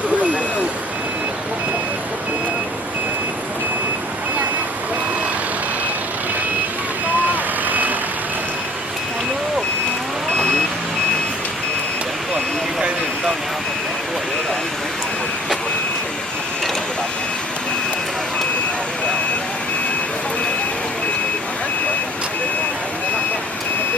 เออน่ะคนเลยคนเลยคนเลยคนคนก็ขึ้นมาเอ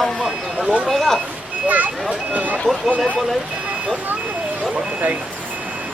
ามาลงไปก็คนคนเลยคนเลยคนคนใส่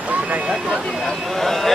คนใส่เอ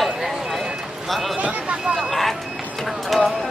อมาเปิดม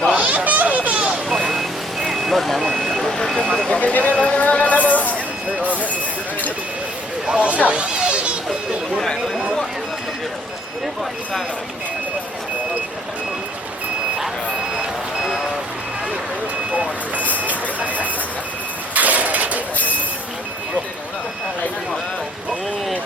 รถน้ำ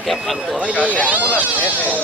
เก็บความตัวไว้ดีอะ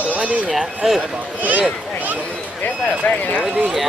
ตัวไว้ดีเนี่ยเออ เออตัวไว้ดีเนี่ย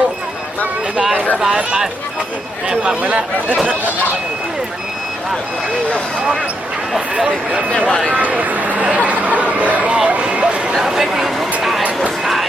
บายบายบายไปแอบฟังไปแล้วแม่วาอะไรแล้วไม่มีลูกตายลูกตาย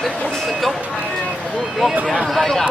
เป็นลูกกระจกลูกกระจกได้จ้ะ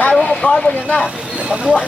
ถ่ายอุปกรณ์บนอย่างนั้นตำรวจ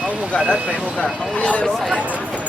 เอาหูกาดัดไปหูกาเอาเลย